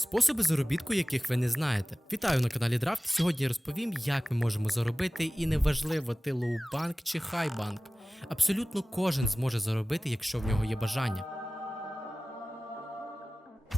Способи заробітку, яких ви не знаєте. Вітаю на каналі Драфт. Сьогодні розповім, як ми можемо заробити, і неважливо, ти лоу-банк чи хай-банк. Абсолютно кожен зможе заробити, якщо в нього є бажання.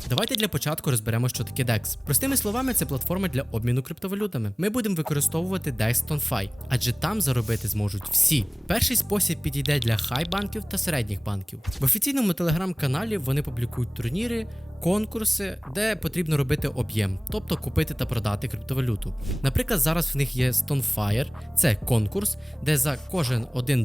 Давайте для початку розберемо, що таке DEX. Простими словами, це платформа для обміну криптовалютами. Ми будемо використовувати DEX TonFi, адже там заробити зможуть всі. Перший спосіб підійде для хай-банків та середніх банків. В офіційному телеграм-каналі вони публікують турніри, конкурси, де потрібно робити об'єм, тобто купити та продати криптовалюту. Наприклад, зараз в них є Stonefire, це конкурс, де за кожен 1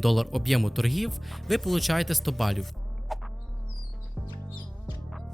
долар об'єму торгів ви получаєте 100 балів.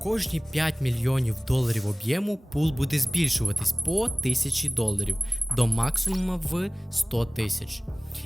Кожні 5 мільйонів доларів об'єму пул буде збільшуватись по 1000 доларів до максимуму в 100 тисяч.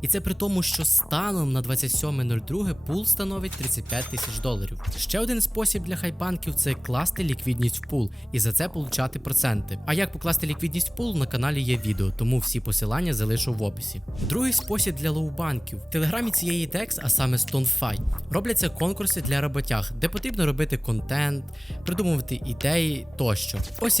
І це при тому, що станом на 27.02 пул становить 35 тисяч доларів. Ще один спосіб для хайбанків це класти ліквідність в пул і за це получати проценти. А як покласти ліквідність в пул на каналі є відео, тому всі посилання залишу в описі. Другий спосіб для лоу-банків. В телеграмі цієї DEX, а саме StoneFi, робляться конкурси для роботяг, де потрібно робити контент, придумувати ідеї тощо. Ось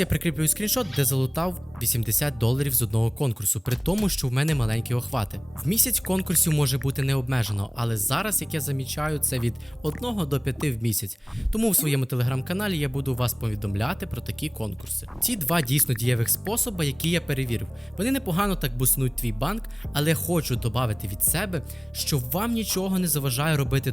я прикріплюю скріншот, де залутав 80 доларів з одного конкурсу, при тому, що в мене маленькі охвати. В місяць конкурсів може бути не обмежено, але зараз, як я замічаю, це від 1 до 5 в місяць. Тому в своєму телеграм-каналі я буду вас повідомляти про такі конкурси. Ці два дійсно дієвих способи, які я перевірив. Вони непогано так буснуть твій банк, але хочу додати від себе, що вам нічого не заважає робити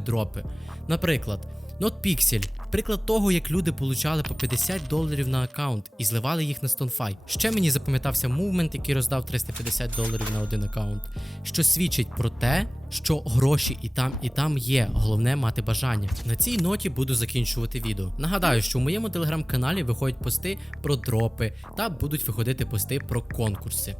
дропи. Наприклад. NotPixel – приклад того, як люди получали по 50 доларів на аккаунт і зливали їх на StoneFi. Ще мені запам'ятався мувмент, який роздав 350 доларів на один аккаунт, що свідчить про те, що гроші і там, і там є. Головне мати бажання. На цій ноті буду закінчувати відео. Нагадаю, що в моєму телеграм-каналі виходять пости про дропи та будуть виходити пости про конкурси.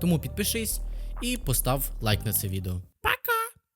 Тому підпишись і постав лайк на це відео.